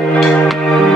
Música